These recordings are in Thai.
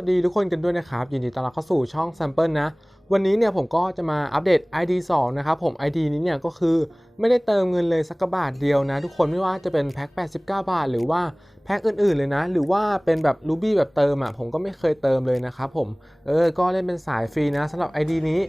วัสดีทุกคนกันด้วยนะครับ ยินดีต้อนรับเข้าสู่ช่อง Sample นะ วันนี้เนี่ยผมก็จะมาอัปเดต ID 2 นะครับ ผม ID นี้เนี่ยก็คือไม่ได้เติมเงินเลยสักบาทเดียวนะ ทุกคนไม่ว่าจะเป็นแพ็ค89 บาท หรือว่าแพ็คอื่นๆเลยนะ หรือว่าเป็นแบบ Ruby แบบเติมอะผมก็ไม่เคยเติมเลยนะครับผมเออก็เล่นเป็นสายฟรีนะสำหรับ ID นี้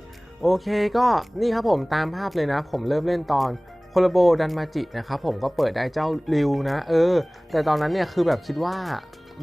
โอเคก็นี่ครับผมตามภาพเลยนะ ผมเริ่มเล่นตอนโคลโบดันมาจินะครับผมก็เปิดได้เจ้าริวนะ เออ แต่ตอนนั้นเนี่ยคือแบบคิดว่า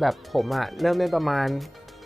แบบผมอะเริ่มเล่นประมาณ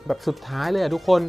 แบบสุดท้ายเลยอะทุกคน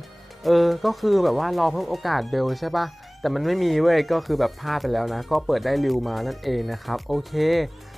เออ ก็คือแบบว่ารอเพิ่มโอกาสเบลใช่ปะแต่มันไม่มีเว้ย ก็คือแบบพลาดไปแล้วนะ ก็เปิดได้ริวมานั่นเองนะครับ โอเค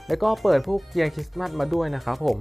แล้วก็เปิดพวกเกียร์คริสต์มาสมาด้วยนะครับผม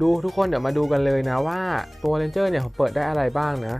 ดูทุกคนเดี๋ยวมาดูกันเลยนะว่าตัวเรนเจอร์เนี่ยผมเปิดได้อะไรบ้างนะ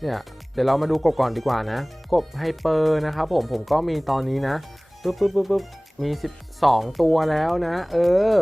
เนี่ยเดี๋ยวเรามาดูกบก่อนดีกว่านะ กบไฮเปอร์นะครับผม ผมก็มีตอนนี้นะ ปึ๊บปึ๊บปึ๊บปึ๊บมี 12 ตัวแล้วนะ เออ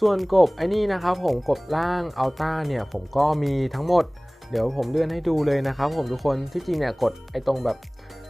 ส่วนกบไอ้นี่นะครับผม กบล่างอัลต้าเนี่ย ผมก็มีทั้งหมด เดี๋ยวผมเลื่อนให้ดูเลยนะครับผมทุกคนที่จริงเนี่ยกดไอ้ตรงแบบ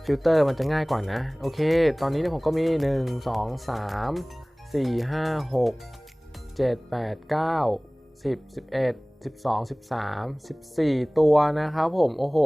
ฟิลเตอร์มันจะง่ายกว่านะ โอเค ตอนนี้เนี่ยผมก็มี 1 2 3 4 5 6 7 8 9 10 11 12 13 14 ตัวนะครับผมโอ้โห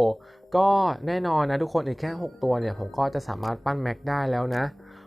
ก็แน่นอนนะทุกคนอีกแค่ 6 ตัวเนี่ย ผมก็จะสามารถปั้นแม็กได้แล้วนะ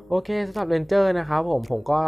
โอเคสำหรับเรนเจอร์นะครับผมผมก็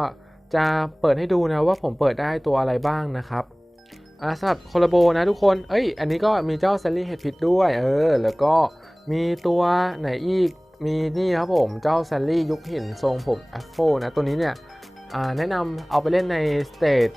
จะเปิดให้ดูนะว่าผมเปิดได้ตัวอะไรบ้างนะครับ อ่าสำหรับโคลาโบนะทุกคน เอ้ย อันนี้ก็มีเจ้าแซลลี่เฮดพิดด้วย เออ แล้วก็มีตัวไหนอีก มีนี่ครับผม เจ้าแซลลี่ยุคหินทรงผมแอฟโฟนะ ตัวนี้เนี่ย อ่า แนะนำเอาไปเล่นในสเตจ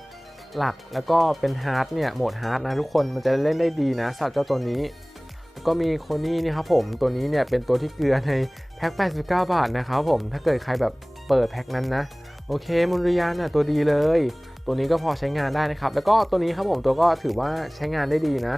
หลัก แล้วก็เป็นฮาร์ดเนี่ย โหมดฮาร์ดนะทุกคน มันจะเล่นได้ดีนะสำหรับเจ้าตัวนี้ แล้วก็มีโคนี่นี่ครับผม ตัวนี้เนี่ยเป็นตัวที่เกลือในแพ็ค89 บาทนะครับผม ถ้าเกิดใครแบบเปิดแพ็คนั้นนะ โอเคมุนริยานน่ะตัวดีเลย ตัวนี้ก็พอใช้งานได้นะครับ แล้วก็ตัวนี้ครับผมตัวก็ถือว่าใช้งานได้ดีนะ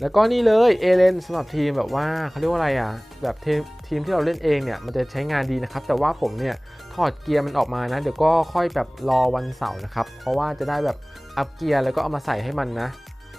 แล้วก็นี่เลยเอเลนสำหรับทีมแบบว่าเขาเรียกว่าอะไรอะ แบบทีมทีมที่เราเล่นเองเนี่ยมันจะใช้งานดีนะครับ แต่ว่าผมเนี่ยถอดเกียร์มันออกมานะเดี๋ยวก็ค่อยแบบรอวันเสาร์นะครับ เพราะว่าจะได้แบบอัพเกียร์แล้วก็เอามาใส่ให้มันนะ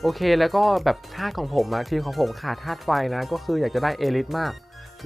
โอเคแล้วก็แบบธาตุของผมอะทีมของผมขาดธาตุไฟนะ ก็คืออยากจะได้เอลิทมาก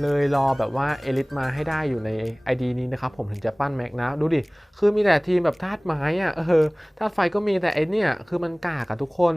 เลยรอแบบว่าเอลิทมาให้ได้อยู่ใน ID นี้นะครับ ผมถึงจะปั้นแม็กนะ ดูดิ คือมีแต่ทีมแบบธาตุไม้อะเออธาตุไฟก็มีแต่ไอเนี่ย คือมันกากอะทุกคน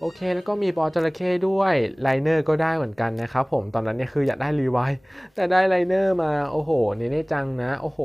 โอเค แล้วก็มีบอลจระเข้ด้วยไลเนอร์ก็ได้เหมือนกันนะครับผมตอนนั้นเนี่ยคืออยากได้รีไวท์แต่ได้ไลเนอร์มาโอ้โหเนเน่จังนะ โอ้โห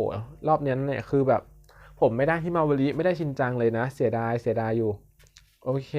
รอบนี้เนี่ยคือแบบ ผมไม่ได้ที่มาวริไม่ได้ชินจังเลยนะ เสียดายเสียดายอยู่ โอเค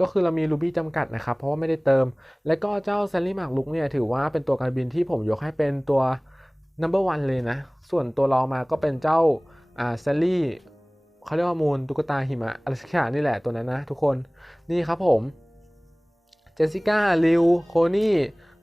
ก็คือเรามี Ruby จำกัดนะครับ เพราะว่าไม่ได้เติม และก็เจ้า Sally Mark Look เนี่ยถือว่าเป็นตัวการบินที่ผมยกให้เป็นตัว number one เลยนะ ส่วนตัวรองมาก็เป็นเจ้าอ่า Sally เขาเรียกว่ามูลตุ๊กตาหิมะอะไรสักอย่างนี่แหละตัวนั้นนะทุกคน นี่ครับผม เจสสิก้า ลิว โคนี่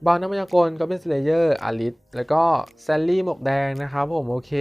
บอลนักมายากลก็เป็นสเลเยอร์อาริสแล้วก็แซลลี่หมวกแดงนะครับผมโอเค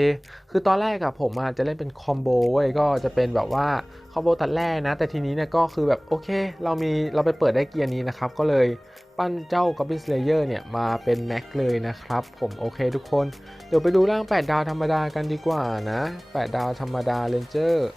คือตอนแรกอะผมอะจะเล่นเป็นคอมโบไว้ยก็จะเป็นแบบว่าคอมโบตัดแร่นะ แต่ทีนี้เนี่ยก็คือแบบโอเค เรามีเราไปเปิดได้เกียร์นี้นะครับ ก็เลยปั้นเจ้า Goblin Slayer เนี่ยมาเป็นแม็กเลยนะครับ ผมโอเคทุกคน เดี๋ยวไปดูร่าง 8 ดาวธรรมดากันดีกว่านะ 8 ดาวธรรมดาเรนเจอร์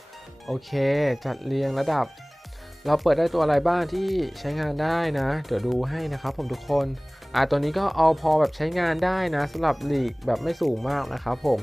โอเค จัดเรียงระดับ เราเปิดได้ตัวอะไรบ้างที่ใช้งานได้นะ เดี๋ยวดูให้นะครับผมทุกคน อ่าตัวนี้ก็เอาพอแบบใช้งานได้นะสำหรับลีกแบบไม่สูงมากนะครับผม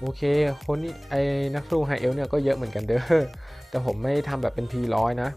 โอเค คนนี้ไอ้นักสู้ไฮเอลเนี่ยก็เยอะเหมือนกันเด้อแต่ผมไม่ทำแบบเป็น P100 นะ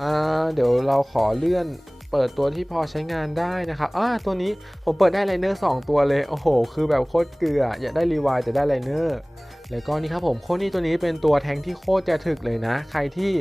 อ่าเดี๋ยวเราขอเลื่อนเปิดตัวที่พอใช้งานได้นะครับอ่าตัวนี้ผมเปิดได้ไลเนอร์2ตัวเลย โอ้โห คือแบบโคตรเกลือ อยากได้รีวายแต่ได้ไลเนอร์ แล้วก็นี่ครับผม โคนี่ตัวนี้เป็นตัวแทงที่โคตรจะถึกเลยนะ ใครที่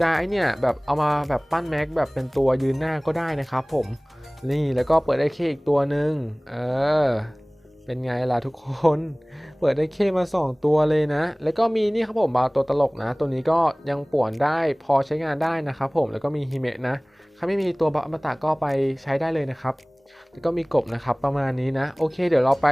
จะไอเนี่ยแบบเอามาแบบปั้นแม็กแบบเป็นตัวยืนหน้าก็ได้นะครับผม นี่แล้วก็เปิดได้เคอีกตัวหนึ่งเออ เป็นไงล่ะทุกคน เปิดได้เคมา 2 ตัวเลยนะ แล้วก็มีนี่ครับผมบาตัวตลกนะ ตัวนี้ก็ยังป่วนได้พอใช้งานได้นะครับผมแล้วก็มีฮิเมะนะใครไม่มีตัวบาอมตะก็ไปใช้ได้เลยนะครับแล้วก็มีกบนะครับประมาณนี้นะ โอเค เดี๋ยวเราไป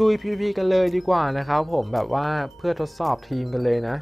ลุย PVP กันเลยดีกว่านะครับผมแบบว่าเพื่อทดสอบทีมกันเลยนะ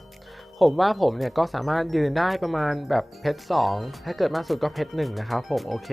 ผมว่าผมเนี่ยก็สามารถยืนได้ประมาณแบบเพชร2ถ้าเกิดมากสุดก็เพชร1นะครับผมโอเค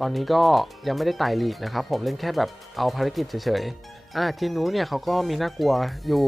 ตอนนี้ก็ยังไม่ได้ไต่ลีกนะครับ ผมเล่นแค่แบบเอาภารกิจเฉยๆอะทีมนู้นเนี่ยเขาก็มีน่ากลัวอยู่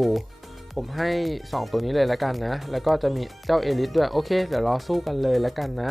ผมให้ 2 ตัวนี้เลยแล้วกันนะ แล้วก็จะมีเจ้าเอลิสด้วย โอเค เดี๋ยวเราสู้กันเลยแล้วกันนะ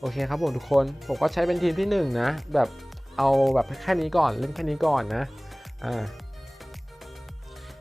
โอเคครับผมทุกคน ผมก็ใช้เป็นทีมที่ 1 นะ แบบเอาแบบแค่นี้ก่อนเล่นแค่นี้ก่อนนะ อ่า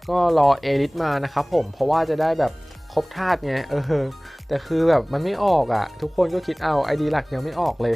ก็รอเอลิสมานะครับผม เพราะว่าจะได้แบบครบธาตุไง เออ แต่คือแบบมันไม่ออกอะ่ะ ทุกคนก็คิดเอา ID หลักยังไม่ออกเลย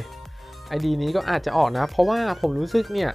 ID นี้ก็อาจจะออกนะ เพราะว่าผมรู้สึกเนี่ย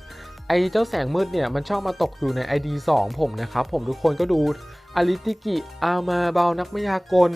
ไอเจ้าแสงมืดเนี่ยมันชอบมาตกอยู่ใน ID 2 ผมนะครับ ผมทุกคนก็ดูอลิติกิอามาเบานักมายากล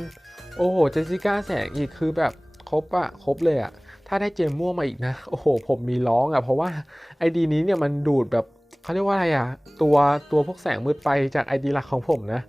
โอ้โหเจสสิก้าแสงอีกคือแบบครบอะครบเลยอะถ้าได้เจมม่วงมาอีกนะ โอ้โห ผมมีร้องอะเพราะว่า ID นี้เนี่ยมันดูดแบบเขาเรียกว่าอะไรอะตัวตัวพวกแสงมืดไปจาก ID หลักของผมนะ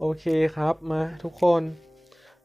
โอเคครับมาทุกคน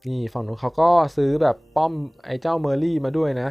นี่ฝั่งนู้นเขาก็ซื้อแบบป้อมไอ้เจ้าเมอร์รี่มาด้วยนะ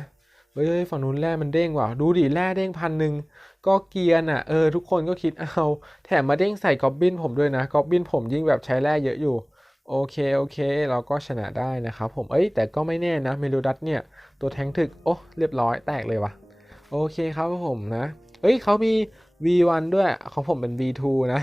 เฮ้ยฝั่งนู้นแร่มันเด้งว่ะดูดิแร่เด้งพันหนึ่งก็เกียร์น่ะเออทุกคนก็คิดเอา แถมมาเด้งใส่กอบบินผมด้วยนะกอบบินผมยิ่งแบบใช้แร่เยอะอยู่ โอเคโอเค เราก็ชนะได้นะครับผมเอ้ยแต่ก็ไม่แน่นะเมโลดัสเนี่ย ตัวแทงถึก โอ้เรียบร้อยแตกเลยว่ะ โอเคครับผมนะเอ้ยเขามี V1 ด้วยของผมเป็น V2 นะ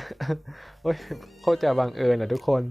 โอ้ยโคตรจะบังเอิญนะทุกคน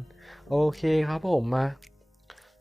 โอเคครับผมมา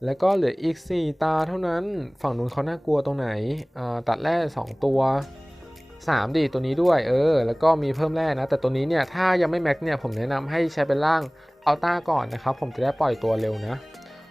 แล้วก็เหลืออีก 4 ตาเท่านั้น ฝั่งนู้นเขาน่ากลัวตรงไหน ตัดแร่2 ตัว 3ดิตัวนี้ด้วย เออ แล้วก็มีเพิ่มแร่นะ แต่ตัวนี้เนี่ย ถ้ายังไม่แม็กเนี่ย ผมแนะนำให้ใช้เป็นร่างอัลต้าก่อนนะครับ ผมจะได้ปล่อยตัวเร็วนะ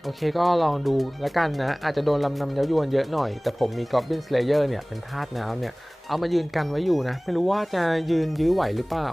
โอเคก็ลองดูแล้วกันนะ อาจจะโดนลำนำเย้ายวนเยอะหน่อย แต่ผมมี Goblin Slayer เนี่ย เป็นธาตุน้ำเนี่ย เอามายืนกันไว้อยู่นะ ไม่รู้ว่าจะยืนยื้อไหวหรือเปล่า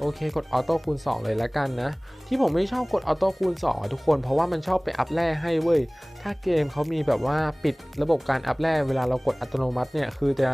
โอเค กดออโต้คูณ 2 เลยล้วกันนะ ที่ผมไม่ชอบกดออโต้คูณ2อะทุกคน เพราะว่ามันชอบไปอัพแร่ให้เว้ย ถ้าเกมเขามีแบบว่าปิดระบบการอัพแร่เวลาเรากดอัตโนมัติเนี่ย คือจะ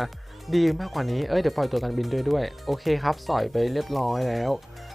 ดีมากกว่านี้ เอ้ย เดี๋ยวปล่อยตัวกันบินด้วยด้วย โอเคครับ สอยไปเรียบร้อยแล้ว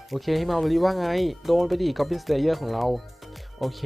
โอเคให้มาบริว่าไง โดนไปดีกอบบินสเลเยอร์ของเรา โอเค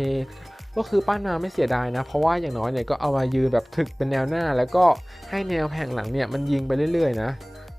ก็คือปั้นมาไม่เสียดายนะ เพราะว่าอย่างน้อยเนี่ยก็เอามายืนแบบถึกเป็นแนวหน้า แล้วก็ให้แนวแผงหลังเนี่ยมันยิงไปเรื่อยๆนะ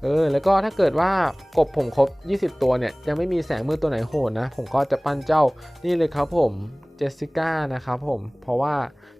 เออแล้วก็ถ้าเกิดว่ากบผมครบ 20 ตัวเนี่ยยังไม่มีแสงมืดตัวไหนโหดนะ ผมก็จะปั้นเจ้านี่เลยครับผมเจสสิก้านะครับผมเพราะว่า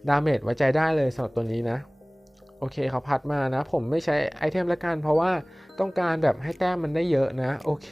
ดาเมจไว้ใจได้เลยสำหรับตัวนี้นะ โอเคเขาพัดมานะ ผมไม่ใช้ไอเทมละกันเพราะว่าต้องการแบบให้แต้มมันได้เยอะนะ โอเค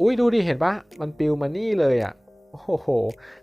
อุ้ยดูดิเห็นปะมันปิวมานี่เลยอะ่ะโอ้โห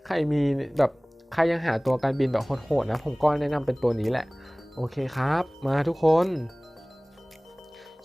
ใครมีแบบใครยังหาตัวการบินแบบโหดๆนะ ผมก็แนะนำเป็นตัวนี้แหละ โอเคครับ มาทุกคน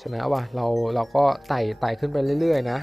ชนะว่ะเราเราก็ไต่ไต่ขึ้นไปเรื่อยๆนะ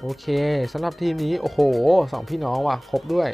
โอเคสำหรับทีมนี้โอ้โหสองพี่น้องว่ะครบด้วย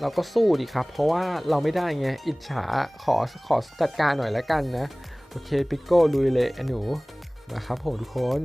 เราก็สู้ดีครับ เพราะว่าเราไม่ได้ไงอิจฉาขอขอจัดการหน่อยแล้วกันนะ โอเคปิโก้ลุยเลยหนูนะครับผมทุกคน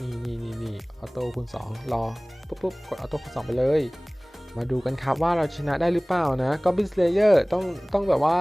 นี่นี่นี่นี่ออโต้คูณ2รอปุ๊บปุ๊บกดออโต้คูณ2ไปเลย มาดูกันครับว่าเราชนะได้หรือเปล่านะก็บิสเลเยอร์ต้องต้องแบบว่า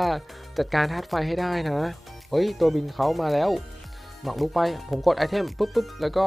จัดการธาตุไฟให้ได้นะเฮ้ยตัวบินเขามาแล้ว หมอกลูกไป ผมกดไอเทมปุ๊บปุ๊บแล้วก็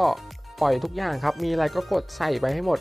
ปล่อยทุกอย่างครับ มีอะไรก็กดใส่ไปให้หมด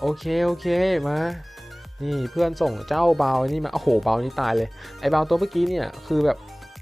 โอเค โอเค มา นี่เพื่อนส่งเจ้าเบานี่มา โอ้โห เบานี่ตายเลย ไอเบาตัวเมื่อกี้เนี่ย คือแบบ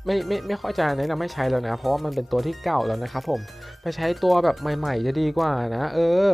ไม่ไม่ไม่ค่อยจะแนะนำให้ใช้แล้วนะ เพราะว่ามันเป็นตัวที่เก่าแล้วนะครับผม ไปใช้ตัวแบบใหม่ ๆ จะดีกว่านะ เออ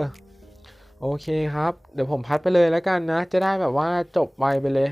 โอเคครับ เดี๋ยวผมพัดไปเลยแล้วกันนะ จะได้แบบว่าจบไวไปเลย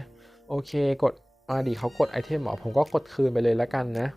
โอเค กดมาดีเขากดไอเทมหรอผมก็กดคืนไปเลยแล้วกันนะ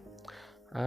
อ่า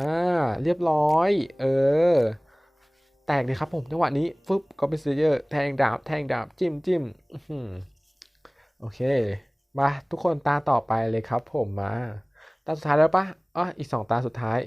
เรียบร้อย เออ แตกเลยครับผมจังหวะนี้ฟึบก็เป็นเซเยอร์แทงดาบแทงดาบจิ้มจิ้มโอเค มาทุกคนตาต่อไปเลยครับ ผมมาตาสุดท้ายแล้วปะอ๋ออีกสองตาสุดท้าย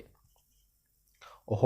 โอ้โห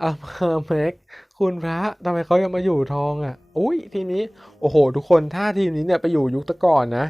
อามาแม็กคุณพระทำไมเขายังมาอยู่ทองอะ อุ้ยทีนี้ โอ้โห ทุกคนถ้าทีมนี้เนี่ยไปอยู่ยุคตะก่อนนะ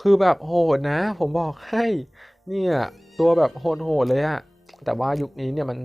คือแบบโหดนะ ผมบอกให้ เนี่ย ตัวแบบโหดๆเลยอะแต่ว่ายุคนี้เนี่ยมัน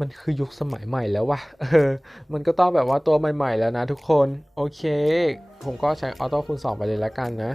มันคือยุคสมัยใหม่แล้ววะเออ มันก็ต้องแบบว่าตัวใหม่ ๆ แล้วนะทุกคน โอเค ผมก็ใช้ออโต้คูณ2ไปเลยแล้วกันนะ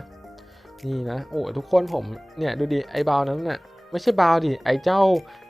นี่นะ โอ้ทุกคนผมเนี่ยดูดิไอ้บาวนั้นน่ะไม่ใช่บาวดิ ไอ้เจ้า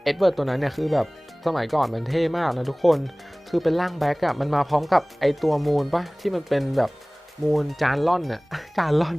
เอ็ดเวิร์ดตัวนั้นเนี่ยคือแบบสมัยก่อนมันเท่มากนะทุกคน คือเป็นร่างแบ็กอะมันมาพร้อมกับไอตัวมูลปะที่มันเป็นแบบมูลจานล่อนน่ะจานล่อน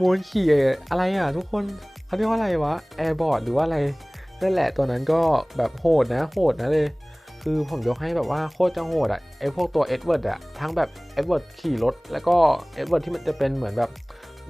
มูลขี่อะไรอะทุกคน เขาเรียกว่าอะไรวะแอร์บอร์ดหรือว่าอะไรนั่นแหละตัวนั้นก็แบบโหดนะโหดนะเลย คือผมยกให้แบบว่าโคตรจะโหดอะไอพวกตัวเอ็ดเวิร์ดอะทั้งแบบเอ็ดเวิร์ดขี่รถ แล้วก็เอ็ดเวิร์ดที่มันจะเป็นเหมือนแบบ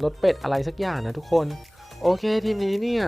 รถเป็ดอะไรสักอย่างนะทุกคน โอเคทีมนี้เนี่ย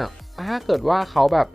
ถ้าเกิดว่าเขาแบบ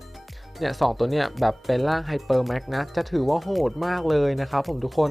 เนี่ยสตัวเนี่ยแบบเป็นร่างไฮเปอร์แม็กนะ จะถือว่าโหดมากเลยนะครับผมทุกคน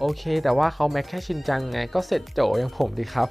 โอเค แต่ว่าเขาแม็กแค่ชินจังไงก็เสร็จโจอย่างผมดีครับ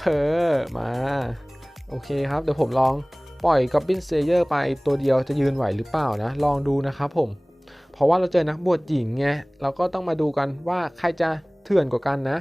เออมา โอเคครับ เดี๋ยวผมลอง ปล่อยกับบินเซเยอร์ไปตัวเดียวจะยืนไหวหรือเปล่านะ ลองดูนะครับผม เพราะว่าเราเจอนักบวชหญิงไงเราก็ต้องมาดูกันว่าใครจะเถื่อนกว่ากันนะ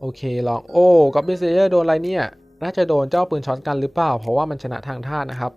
โอเคลองโอ้กับบินเซเยอร์โดนอะไรเนี่ย น่าจะโดนเจ้าปืนช็อตกันหรือเปล่า เพราะว่ามันชนะทางท่านะครับ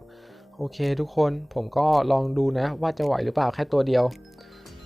โอเคทุกคนผมก็ลองดูนะ ว่าจะไหวหรือเปล่าแค่ตัวเดียว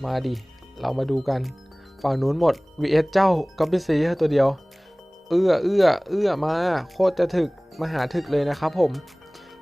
มาดิเรามาดูกันฝั่งนู้นหมด vs เจ้าก็เป็นเซีตัวเดียว เอื้อเอื้อเอื้อมาโคตรจะถึก มาหาถึกเลยนะครับ ผม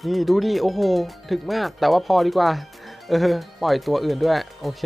นี่ดูดิโอ้โหถึกมาก แต่ว่าพอดีกว่า เออ ปล่อยตัวอื่นด้วย โอเค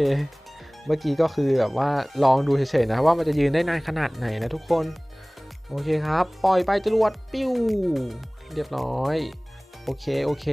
เมื่อกี้ก็คือแบบว่าลองดูเฉยๆนะว่ามันจะยืนได้นานขนาดไหนนะทุกคน โอเคครับ ปล่อยไปจรวดปิ้วเรียบร้อยโอเค โอเค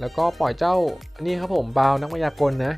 แล้วก็ปล่อยเจ้า นี่ครับผมบาวนักมายากลนะ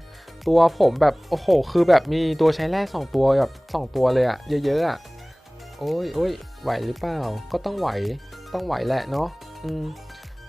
ตัวผมแบบ โอ้โห คือแบบมีตัวใช้แรกสองตัวแบบสองตัวเลยอะเยอะๆอะโอ้ยโอ้ยไหวหรือเปล่า ก็ต้องไหว ต้องไหวแหละเนาะอืม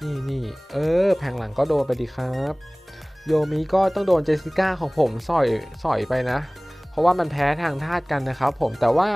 นี่นี่เออ แผงหลังก็โดนไปดีครับ โยมิก็ต้องโดนเจสิก้าของผมสอยสอยไปนะ เพราะว่ามันแพ้ทางธาตุกันนะครับผมแต่ว่า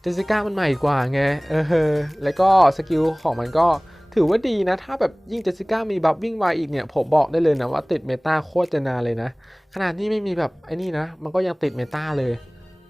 เจสิก้ามันใหม่กว่าไงเออแล้วก็สกิลของมันก็ถือว่าดีนะ ถ้าแบบยิ่งเจสสิก้ามีบัฟวิ่งไวอีกเนี่ย ผมบอกได้เลยนะว่าติดเมตาโคตรจะนานเลยนะ ขนาดที่ไม่มีแบบไอ้นี่นะ มันก็ยังติดเมตาเลย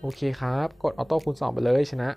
โอเคครับ กดออโต้คูณ2ไปเลยชนะ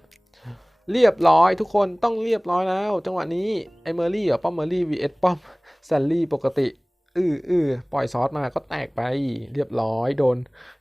เรียบร้อยทุกคนต้องเรียบร้อยแล้ว จังหวะนี้ไอเมอรี่เหรอป้อมเมอรี่ vs ป้อมแซลลี่ปกติอืออือปล่อยซอสมาก็แตกไปเรียบร้อยโดน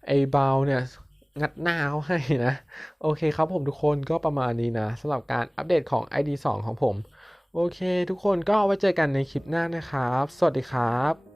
ไอบาวเนี่ยงัดหน้าเขาให้นะ โอเคครับผมทุกคนก็ประมาณนี้นะสำหรับการอัปเดตของ ID 2 ของผม โอเค ทุกคนก็ไว้เจอกันในคลิปหน้านะครับ สวัสดีครับ